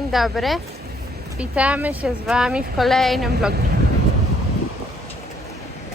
dobry. Witamy się z Wami w kolejnym vlogu.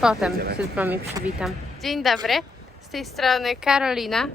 Potem się z Wami przywitam. Dzień dobry. Z tej strony Karolina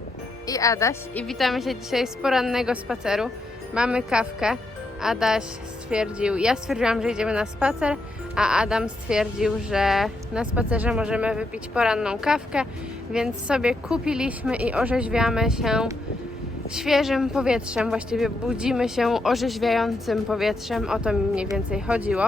i Adaś i witamy się dzisiaj z porannego spaceru. Mamy kawkę. Adaś stwierdził, ja stwierdziłam, że idziemy na spacer, a Adam stwierdził, że na spacerze możemy wypić poranną kawkę, więc sobie kupiliśmy i orzeźwiamy się świeżym powietrzem, właściwie budzimy się orzeźwiającym powietrzem, o to mi mniej więcej chodziło.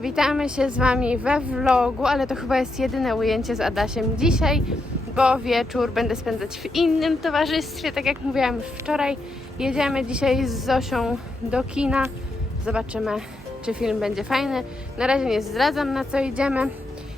Witamy się z Wami we vlogu, ale to chyba jest jedyne ujęcie z Adasiem dzisiaj, bo wieczór będę spędzać w innym towarzystwie, tak jak mówiłam już wczoraj. Jedziemy dzisiaj z Zosią do kina, zobaczymy czy film będzie fajny. Na razie nie zdradzam na co idziemy.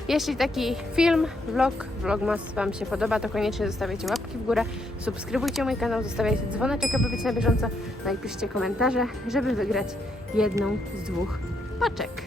Jeśli taki film, vlog, vlogmas Wam się podoba, to koniecznie zostawiajcie łapki w górę, subskrybujcie mój kanał, zostawiajcie dzwoneczek, aby być na bieżąco, no i piszcie komentarze, żeby wygrać jedną z dwóch paczek.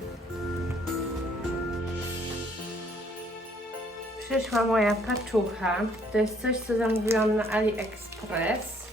Przyszła moja paczucha. To jest coś, co zamówiłam na AliExpress.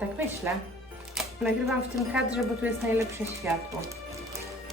Tak myślę. Nagrywam w tym kadrze, bo tu jest najlepsze światło.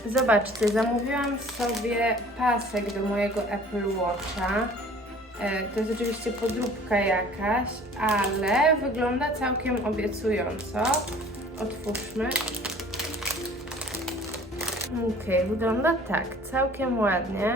Zobaczcie, zamówiłam sobie pasek do mojego Apple Watcha. E, To jest oczywiście podróbka jakaś, ale wygląda całkiem obiecująco. Otwórzmy. Okej, wygląda tak, całkiem ładnie.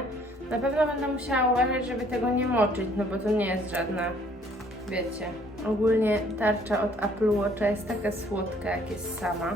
Na pewno będę musiała uważać, żeby tego nie moczyć, no bo to nie jest żadna, wiecie. Ogólnie tarcza od Apple Watcha jest taka słodka, jak jest sama.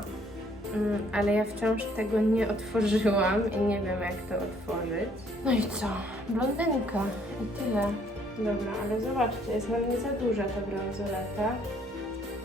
Mm, ale ja wciąż tego nie otworzyłam i nie wiem jak to otworzyć. No i co? Blondynka i tyle. Dobra, ale zobaczcie, jest na mnie za duża ta bransoleta.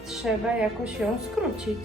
Trzeba jakoś ją skrócić.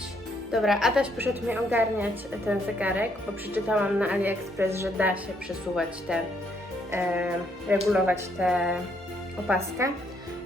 Dobra, Adaś poszedł mi ogarniać ten zegarek, bo przeczytałam na AliExpress, że da się przesuwać te, e, regulować tę opaskę.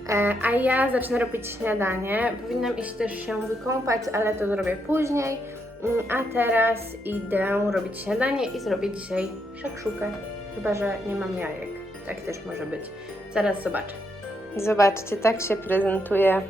E, a ja zacznę robić śniadanie. Powinnam iść też się wykąpać, ale to zrobię później. Mm, A teraz idę robić śniadanie i zrobię dzisiaj szakszukę. Chyba, że nie mam jajek. Tak też może być. Zaraz zobaczę. Zobaczcie, tak się prezentuje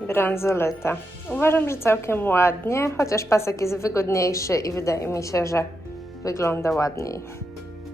bransoleta. Uważam, że całkiem ładnie, chociaż pasek jest wygodniejszy i wydaje mi się, że wygląda ładniej.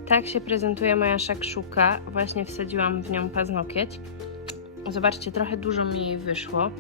Tak się prezentuje moja szakszuka. Właśnie wsadziłam w nią paznokieć. Zobaczcie, trochę dużo mi jej wyszło,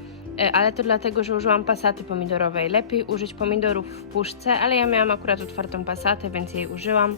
ale to dlatego, że użyłam pasaty pomidorowej. Lepiej użyć pomidorów w puszce, ale ja miałam akurat otwartą pasatę, więc jej użyłam.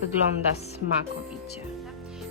Wygląda smakowicie.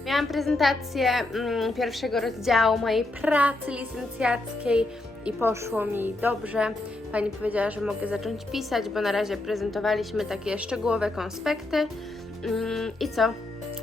Miałam prezentację mm, pierwszego rozdziału mojej pracy licencjackiej i poszło mi dobrze. Pani powiedziała, że mogę zacząć pisać, bo na razie prezentowaliśmy takie szczegółowe konspekty. Mm, I co?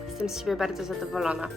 Jestem z siebie bardzo zadowolona,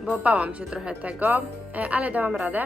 bo bałam się trochę tego, e, ale dałam radę.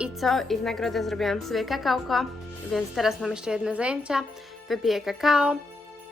I co? I w nagrodę zrobiłam sobie kakałko, więc teraz mam jeszcze jedne zajęcia. Wypiję kakao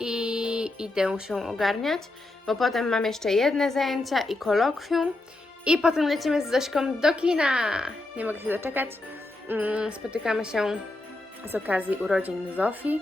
i idę się ogarniać, bo potem mam jeszcze jedne zajęcia i kolokwium. I potem lecimy z Zośką do kina. Nie mogę się doczekać. Mm, Spotykamy się z okazji urodzin Zofii.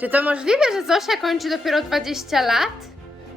Czy to możliwe, że Zosia kończy dopiero 20 lat?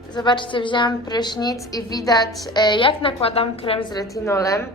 Zobaczcie, wzięłam prysznic i widać, e, jak nakładam krem z retinolem.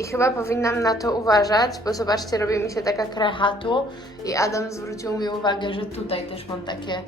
I chyba powinnam na to uważać, bo zobaczcie, robi mi się taka krecha tu. I Adam zwrócił mi uwagę, że tutaj też mam takie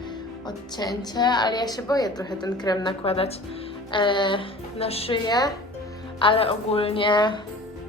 odcięcie, ale ja się boję trochę ten krem nakładać e, na szyję, ale ogólnie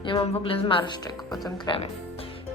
nie mam w ogóle zmarszczek po tym kremie.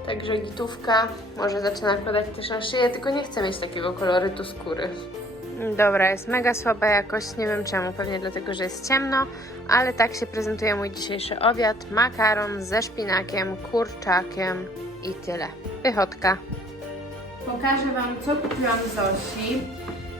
Także gitówka, może zacznę nakładać też na szyję, tylko nie chcę mieć takiego kolorytu skóry. Dobra, jest mega słaba jakość, nie wiem czemu, pewnie dlatego, że jest ciemno, ale tak się prezentuje mój dzisiejszy obiad. Makaron ze szpinakiem, kurczakiem i tyle. Pychotka. Pokażę Wam, co kupiłam Zosi.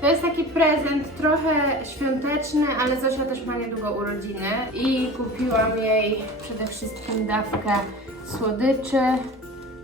To jest taki prezent trochę świąteczny, ale Zosia też ma niedługo urodziny i kupiłam jej przede wszystkim dawkę słodyczy.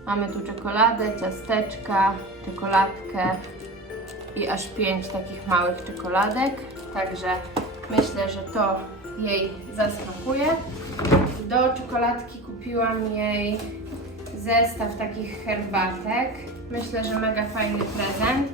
Mamy tu czekoladę, ciasteczka, czekoladkę i aż pięć takich małych czekoladek. Także myślę, że to jej zasmakuje. Do czekoladki kupiłam jej zestaw takich herbatek. Myślę, że mega fajny prezent.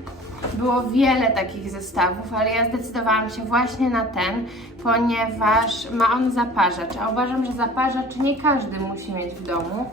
Było wiele takich zestawów, ale ja zdecydowałam się właśnie na ten, ponieważ ma on zaparzacz. A uważam, że zaparzacz nie każdy musi mieć w domu.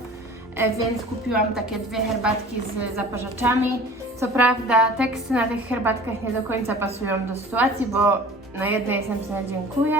E, Więc kupiłam takie dwie herbatki z zaparzaczami. Co prawda teksty na tych herbatkach nie do końca pasują do sytuacji, bo na jednej jest napisane dziękuję,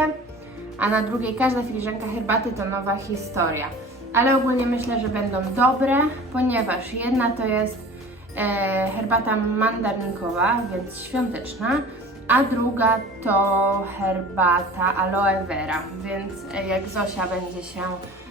a na drugiej każda filiżanka herbaty to nowa historia. Ale ogólnie myślę, że będą dobre, ponieważ jedna to jest e, herbata mandarynkowa, więc świąteczna, a druga to herbata aloe vera, więc e, jak Zosia będzie się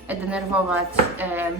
denerwować e,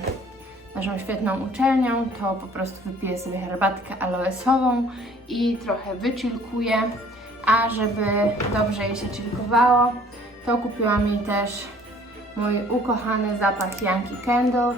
naszą świetną uczelnią, to po prostu wypiję sobie herbatkę aloesową i trochę wychilkuję, a żeby dobrze jej się chilkowało, to kupiłam jej też mój ukochany zapach Yankee Candle.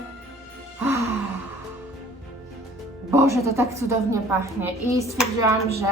Ah. Boże, to tak cudownie pachnie. I stwierdziłam, że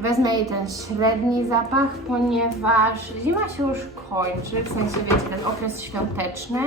wezmę jej ten średni zapach, ponieważ zima się już kończy, w sensie wiecie, ten okres świąteczny.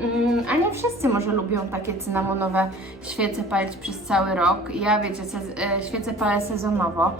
Mm, a nie wszyscy może lubią takie cynamonowe świece palić przez cały rok. Ja wiecie, e, świece palę sezonowo,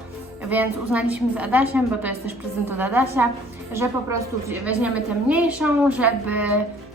więc uznaliśmy z Adasiem, bo to jest też prezent od Adasia, że po prostu weźmiemy tę mniejszą, żeby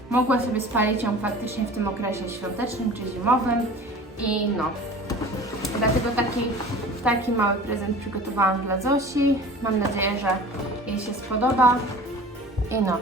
mogła sobie spalić ją faktycznie w tym okresie świątecznym czy zimowym. I no, Dlatego taki, taki mały prezent przygotowałam dla Zosi. Mam nadzieję, że jej się spodoba. I no,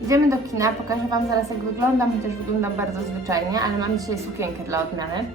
idziemy do kina. Pokażę Wam zaraz, jak wyglądam, chociaż wyglądam bardzo zwyczajnie, ale mam dzisiaj sukienkę dla odmiany. E,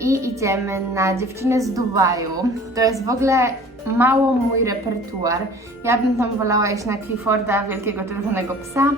I idziemy na dziewczynę z Dubaju. To jest w ogóle mało mój repertuar. Ja bym tam wolała iść na Clifforda, wielkiego czerwonego psa.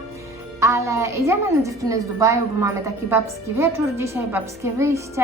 Ale idziemy na dziewczynę z Dubaju, bo mamy taki babski wieczór dzisiaj, babskie wyjście.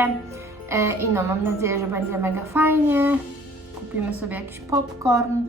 E, I no, mam nadzieję, że będzie mega fajnie. Kupimy sobie jakiś popcorn.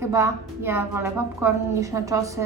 Chyba ja wolę popcorn niż na czosy,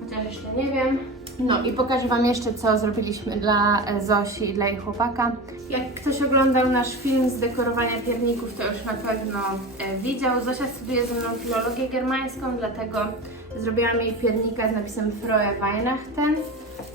chociaż jeszcze nie wiem. No i pokażę Wam jeszcze, co zrobiliśmy dla e, Zosi i dla jej chłopaka. Jak ktoś oglądał nasz film z dekorowania pierników, to już na pewno e, widział. Zosia studiuje ze mną filologię germańską, dlatego zrobiłam jej piernika z napisem Freue Weihnachten.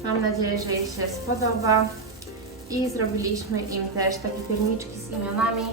Mam nadzieję, że jej się spodoba. I zrobiliśmy im też takie pierniczki z imionami.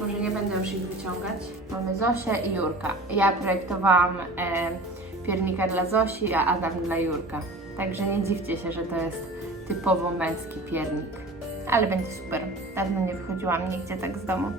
Może nie będę już ich wyciągać. Mamy Zosię i Jurka. Ja projektowałam e, piernika dla Zosi, a Adam dla Jurka. Także nie dziwcie się, że to jest typowo męski piernik. Ale będzie super. Dawno nie wychodziłam nigdzie tak z domu.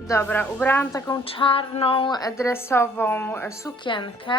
Dobra, ubrałam taką czarną, dresową sukienkę.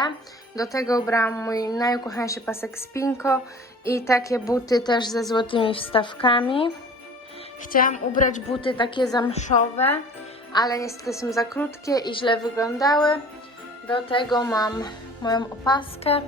Do tego ubrałam mój najukochańszy pasek Spinko i takie buty też ze złotymi wstawkami. Chciałam ubrać buty takie zamszowe, ale niestety są za krótkie i źle wyglądały. Do tego mam moją opaskę.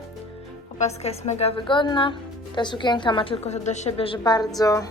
Opaska jest mega wygodna. Ta sukienka ma tylko to do siebie, że bardzo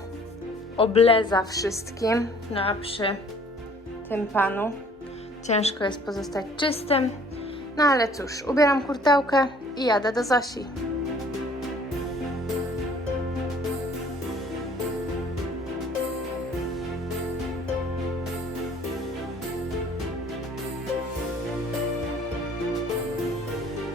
obleza wszystkim. No a przy tym panu ciężko jest pozostać czystym. No ale cóż, ubieram kurtełkę i jadę do Zosi.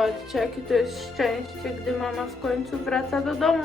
Zobaczcie, jakie to jest szczęście, gdy mama w końcu wraca do domu.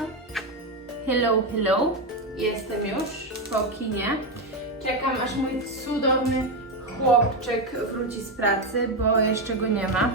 Hello, hello. Jestem już po kinie. Czekam, aż mój cudowny chłopczyk wróci z pracy, bo jeszcze go nie ma.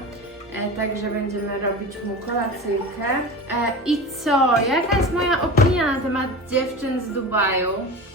E, także będziemy robić mu kolacyjkę. E, I co? Jaka jest moja opinia na temat dziewczyn z Dubaju?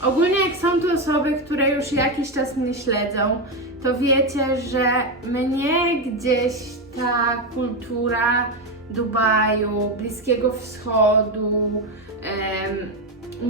Ogólnie jak są tu osoby, które już jakiś czas mnie śledzą, to wiecie, że mnie gdzieś ta kultura Dubaju, Bliskiego Wschodu, em,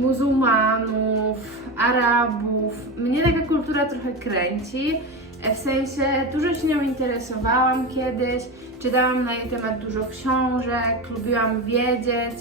muzułmanów, Arabów, mnie taka kultura trochę kręci. E, W sensie dużo się nią interesowałam kiedyś, czytałam na jej temat dużo książek, lubiłam wiedzieć.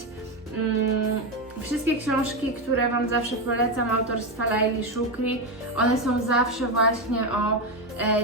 Mm, Wszystkie książki, które Wam zawsze polecam, autorstwa Laili Shukri, one są zawsze właśnie o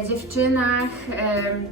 e, dziewczynach, em,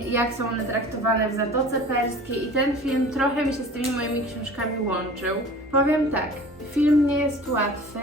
jak są one traktowane w Zatoce Perskiej i ten film trochę mi się z tymi moimi książkami łączył. Powiem tak, film nie jest łatwy,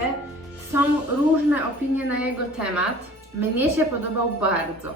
są różne opinie na jego temat. Mnie się podobał bardzo.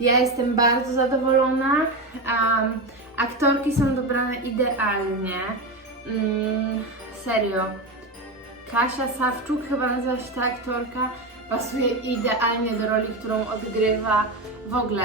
Ja jestem bardzo zadowolona. Um, aktorki są dobrane idealnie. Mm, serio. Kasia Sawczuk, chyba nazywa się ta aktorka, pasuje idealnie do roli, którą odgrywa. W ogóle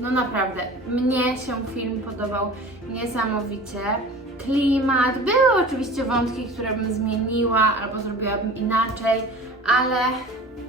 No naprawdę, mnie się film podobał niesamowicie. Klimat, były oczywiście wątki, które bym zmieniła albo zrobiłabym inaczej, ale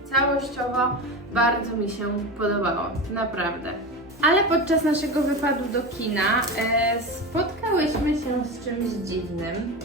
całościowo bardzo mi się podobało, naprawdę. Ale podczas naszego wypadu do kina e, spotkałyśmy się z czymś dziwnym.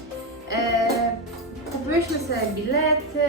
E, kupiłyśmy sobie bilety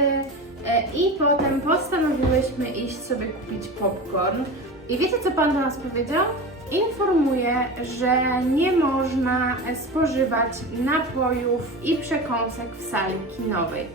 e, i potem postanowiłyśmy iść sobie kupić popcorn. I wiecie co pan do nas powiedział? Informuje, że nie można spożywać napojów i przekąsek w sali kinowej.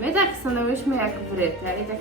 My tak stanęłyśmy jak wryte i tak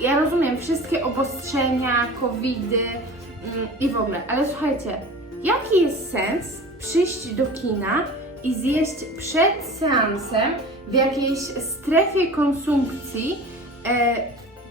ja rozumiem wszystkie obostrzenia, covidy mm, i w ogóle, ale słuchajcie, jaki jest sens przyjść do kina i zjeść przed seansem w jakiejś strefie konsumpcji e,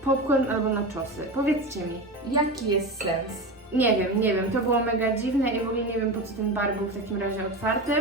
popcorn albo naczosy? Powiedzcie mi, jaki jest sens? Nie wiem, nie wiem, to było mega dziwne i w ogóle nie wiem po co ten bar był w takim razie otwarty.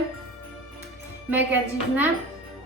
Mega dziwne.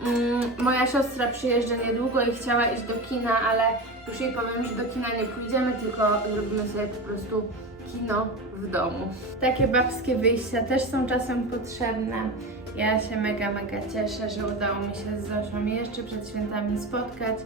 Mm, moja siostra przyjeżdża niedługo i chciała iść do kina, ale już jej powiem, że do kina nie pójdziemy, tylko zrobimy sobie po prostu kino w domu. Takie babskie wyjścia też są czasem potrzebne. Ja się mega, mega cieszę, że udało mi się z Zosią jeszcze przed świętami spotkać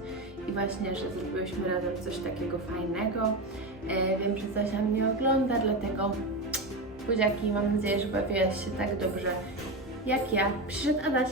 i właśnie, że zrobiłyśmy razem coś takiego fajnego. E, wiem, że Zosia mnie ogląda, dlatego buziaki, mam nadzieję, że bawiłaś się tak dobrze jak ja. Przyszedł Adaś.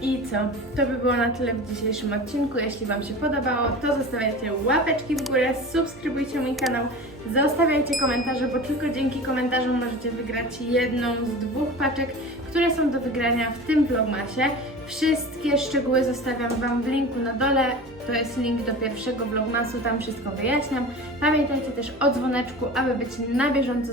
I co? To by było na tyle w dzisiejszym odcinku. Jeśli Wam się podobało, to zostawiajcie łapeczki w górę, subskrybujcie mój kanał, zostawiajcie komentarze, bo tylko dzięki komentarzom możecie wygrać jedną z dwóch paczek, które są do wygrania w tym vlogmasie. Wszystkie szczegóły zostawiam Wam w linku na dole. To jest link do pierwszego vlogmasu, tam wszystko wyjaśniam. Pamiętajcie też o dzwoneczku, aby być na bieżąco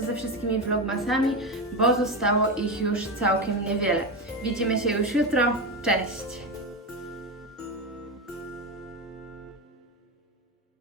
ze wszystkimi vlogmasami, bo zostało ich już całkiem niewiele. Widzimy się już jutro. Cześć!